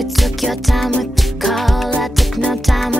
You took your time with the call. I took no time.